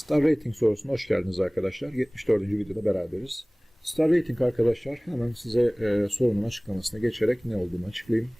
Star Rating sorusuna hoş geldiniz arkadaşlar. 74. videoda beraberiz. Star Rating arkadaşlar hemen size e, sorunun açıklamasına geçerek ne olduğunu açıklayayım.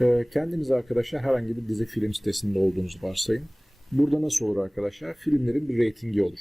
E, kendiniz arkadaşlar herhangi bir dizi film sitesinde olduğunuzu varsayın. Burada nasıl olur arkadaşlar? Filmlerin bir ratingi olur.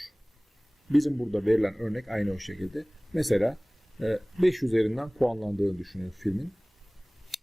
Bizim burada verilen örnek aynı o şekilde. Mesela e, 5 üzerinden puanlandığını düşünün filmin.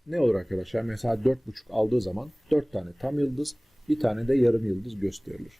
Ne olur arkadaşlar? Mesela 4.5 aldığı zaman 4 tane tam yıldız, bir tane de yarım yıldız gösterilir.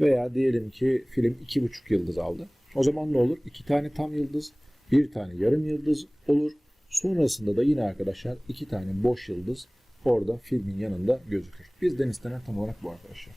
Veya diyelim ki film 2.5 yıldız aldı. O zaman ne olur? 2 tane tam yıldız, bir tane yarım yıldız olur. Sonrasında da yine arkadaşlar 2 tane boş yıldız orada filmin yanında gözükür. Bizden istenen tam olarak bu arkadaşlar.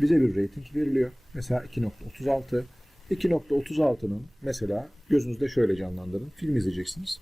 Bize bir rating veriliyor. Mesela 2.36. 2.36'nın mesela gözünüzde şöyle canlandırın. Film izleyeceksiniz.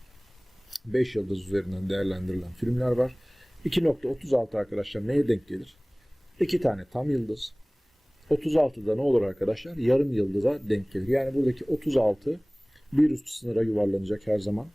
5 yıldız üzerinden değerlendirilen filmler var. 2.36 arkadaşlar neye denk gelir? 2 tane tam yıldız. 36'da ne olur arkadaşlar? Yarım yıldıza denk gelir. Yani buradaki 36 bir üst sınıra yuvarlanacak her zaman.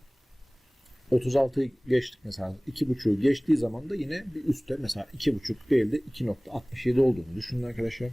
36'yı geçtik mesela 2.5'u geçtiği zaman da yine bir üstte mesela 2.5 değil de 2.67 olduğunu düşünün arkadaşlar.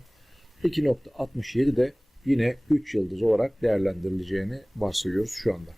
2.67 de yine 3 yıldız olarak değerlendirileceğini varsayıyoruz şu anda.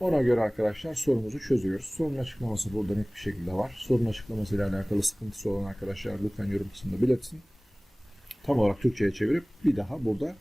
Ona göre arkadaşlar sorumuzu çözüyoruz. Sorunun açıklaması burada net bir şekilde var. Sorunun açıklamasıyla alakalı sıkıntısı olan arkadaşlar lütfen yorum kısmında belirtsin. Tam olarak Türkçe'ye çevirip bir daha burada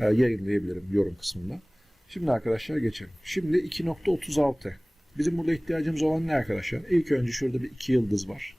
e, yayınlayabilirim yorum kısmında. Şimdi arkadaşlar geçelim. Şimdi 2.36. Bizim burada ihtiyacımız olan ne arkadaşlar? İlk önce şurada bir 2 yıldız var.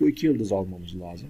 Bu 2 yıldız almamız lazım.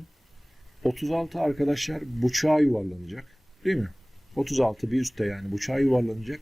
36 arkadaşlar buçağa yuvarlanacak. Değil mi? 36 bir üstte yani buçağa yuvarlanacak.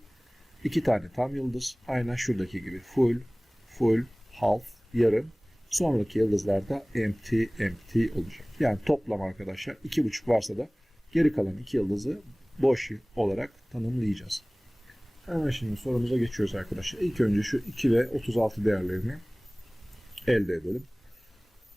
İki tane tam yıldız. Aynen şuradaki gibi. Full, full, half, yarım. Sonraki yıldızlarda empty, empty olacak. Yani toplam arkadaşlar iki buçuk varsa da geri kalan iki yıldızı boş olarak tanımlayacağız. Hemen şimdi sorumuza geçiyoruz arkadaşlar. İlk önce şu 2 ve 36 değerlerini elde edelim.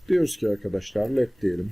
Diyoruz ki arkadaşlar let diyelim.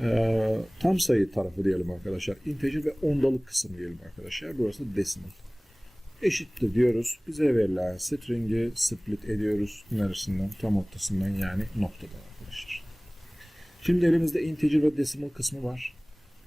Ee, tam sayı tarafı diyelim arkadaşlar. Integer ve ondalık kısım diyelim arkadaşlar. Burası decimal. Eşittir diyoruz. Bize verilen string'i split ediyoruz. Neresinden? Tam ortasından yani noktadan arkadaşlar. Şimdi elimizde integer ve decimal kısmı var.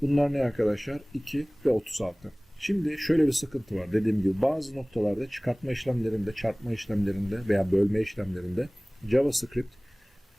Bunlar ne arkadaşlar? 2 ve 36. Şimdi şöyle bir sıkıntı var. Dediğim gibi bazı noktalarda çıkartma işlemlerinde, çarpma işlemlerinde veya bölme işlemlerinde JavaScript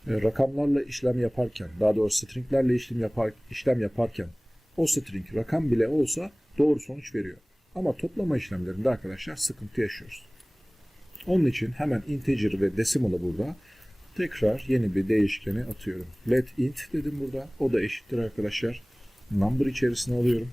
e, rakamlarla işlem yaparken, daha doğrusu stringlerle işlem yapar, işlem yaparken o string rakam bile olsa doğru sonuç veriyor. Ama toplama işlemlerinde arkadaşlar sıkıntı yaşıyoruz. Onun için hemen integer ve decimal'ı burada tekrar yeni bir değişkeni atıyorum. Let int dedim burada. O da eşittir arkadaşlar. Number içerisine alıyorum.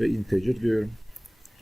Ve integer diyorum.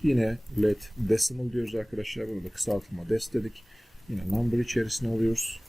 Yine let decimal diyoruz arkadaşlar. Burada kısaltma des dedik. Yine number içerisine alıyoruz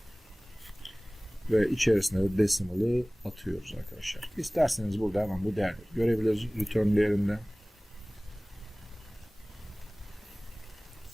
ve içerisine de decimal'ı atıyoruz arkadaşlar. İsterseniz burada hemen bu değerleri görebiliriz. Return değerinde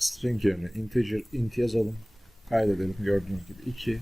string yerine integer int yazalım. Kaydedelim. Gördüğünüz gibi 2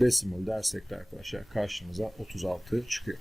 decimal dersek de arkadaşlar karşımıza 36 çıkıyor.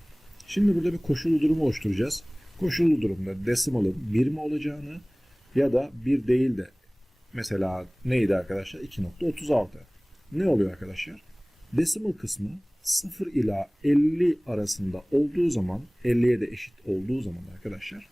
Şimdi burada bir koşullu durumu oluşturacağız. Koşullu durumda decimal'ın 1 mi olacağını ya da 1 değil de mesela neydi arkadaşlar? 2.36. Ne oluyor arkadaşlar? Decimal kısmı 0 ila 50 arasında olduğu zaman 50'ye de eşit olduğu zaman arkadaşlar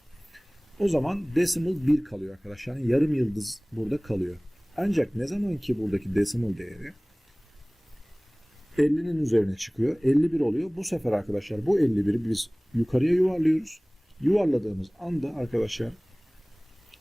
o zaman decimal 1 kalıyor arkadaşlar. Yani yarım yıldız burada kalıyor. Ancak ne zaman ki buradaki decimal değeri 50'nin üzerine çıkıyor. 51 oluyor. Bu sefer arkadaşlar bu 51'i biz yukarıya yuvarlıyoruz. Yuvarladığımız anda arkadaşlar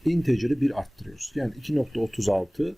integer'i 1 arttırıyoruz. Yani 2.36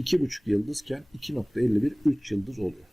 2.5 yıldızken 2.51 3 yıldız oluyor.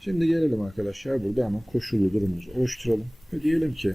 Şimdi gelelim arkadaşlar burada hemen koşullu durumumuzu oluşturalım. Ve diyelim ki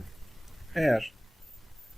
eğer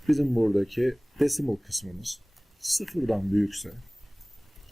bizim buradaki decimal kısmımız sıfırdan büyükse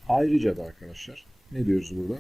ayrıca da arkadaşlar ne diyoruz burada?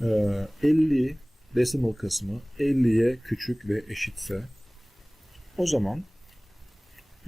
Ee, 50 decimal kısmı 50'ye küçük ve eşitse o zaman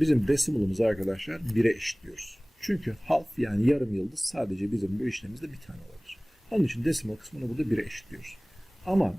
bizim decimal'ımız arkadaşlar 1'e eşitliyoruz. Çünkü half yani yarım yıldız sadece bizim bu işlemimizde bir tane olabilir. Onun için decimal kısmını burada 1'e eşitliyoruz. Ama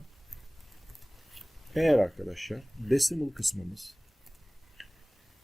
eğer arkadaşlar decimal kısmımız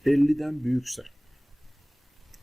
50'den büyükse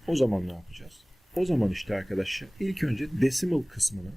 o zaman ne yapacağız? O zaman işte arkadaşlar ilk önce decimal kısmını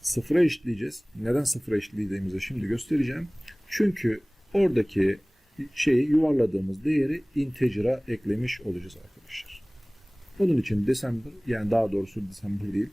sıfıra eşitleyeceğiz. Neden sıfıra eşitleyeceğimizi şimdi göstereceğim. Çünkü oradaki şeyi yuvarladığımız değeri integer'a eklemiş olacağız arkadaşlar. Bunun için December yani daha doğrusu December değil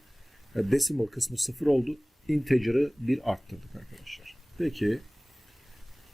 e, decimal kısmı sıfır oldu. Integer'ı bir arttırdık arkadaşlar. Peki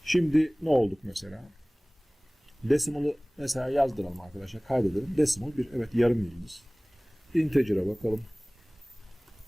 şimdi ne olduk mesela? Decimal'ı mesela yazdıralım arkadaşlar. Kaydedelim. Decimal bir evet yarım yıldız. Integer'a bakalım.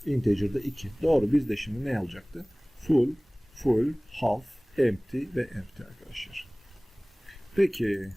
Integer'da 2. Doğru biz de şimdi ne alacaktı? Full, full, half, empty ve empty arkadaşlar. Peki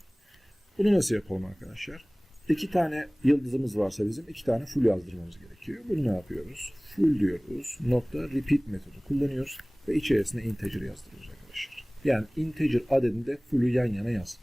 bunu nasıl yapalım arkadaşlar? İki tane yıldızımız varsa bizim iki tane full yazdırmamız gerekiyor. Bunu ne yapıyoruz? Full diyoruz. Nokta repeat metodu kullanıyoruz ve içerisine integer yazdırıyoruz arkadaşlar. Yani integer adedinde full'ü yan yana yaz.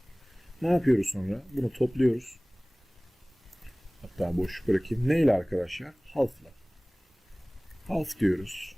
Ne yapıyoruz sonra? Bunu topluyoruz. Hatta boşluk bırakayım. Ne ile arkadaşlar? Half'la. Half diyoruz.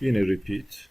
Yine repeat.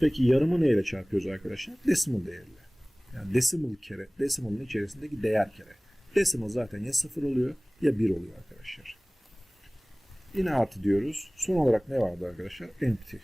Peki yarımı neyle çarpıyoruz arkadaşlar? Decimal değerle. Yani decimal kere, decimal'ın içerisindeki değer kere. Decimal zaten ya 0 oluyor ya 1 oluyor arkadaşlar. Yine artı diyoruz. Son olarak ne vardı arkadaşlar? Empty.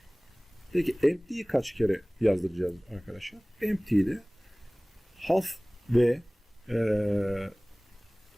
Peki empty'yi kaç kere yazdıracağız arkadaşlar? Empty'yi de half ve eee,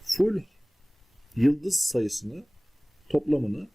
full yıldız sayısını toplamını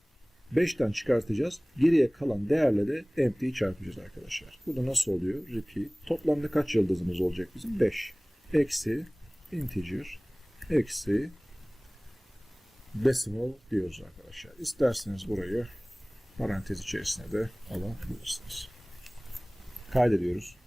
5'ten çıkartacağız. Geriye kalan değerle de empty'yi çarpacağız arkadaşlar. Bu da nasıl oluyor? Repeat. Toplamda kaç yıldızımız olacak bizim? 5. Eksi integer eksi decimal diyoruz arkadaşlar. İsterseniz burayı parantez içerisine de alabilirsiniz. Kaydediyoruz.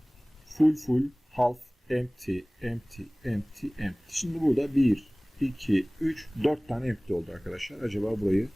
Full full half empty empty empty empty. Şimdi burada 1 2 3 4 tane empty oldu arkadaşlar. Acaba burayı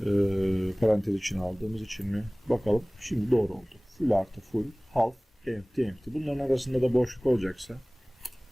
e, parantez içine aldığımız için mi? Bakalım. Şimdi doğru oldu. Full artı full, half, empty, empty. Bunların arasında da boşluk olacaksa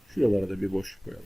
şuralara da bir boşluk koyalım.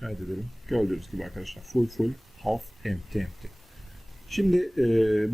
Kaydedelim. Gördüğünüz gibi arkadaşlar full full, half, empty, empty. Şimdi e,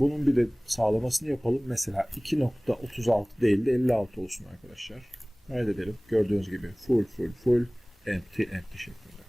bunun bir de sağlamasını yapalım. Mesela 2.36 değil de 56 olsun arkadaşlar. Kaydedelim. Gördüğünüz gibi full full full, empty, empty şeklinde.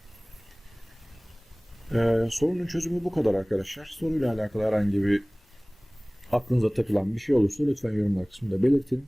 Ee, sorunun çözümü bu kadar arkadaşlar. Soruyla alakalı herhangi bir aklınıza takılan bir şey olursa lütfen yorumlar kısmında belirtin.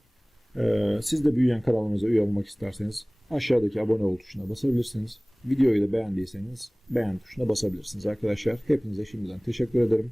Ee, siz de büyüyen kanalımıza üye olmak isterseniz aşağıdaki abone ol tuşuna basabilirsiniz. Videoyu da beğendiyseniz beğen tuşuna basabilirsiniz arkadaşlar. Hepinize şimdiden teşekkür ederim.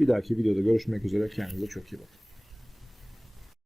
Bir dahaki videoda görüşmek üzere. Kendinize çok iyi bakın.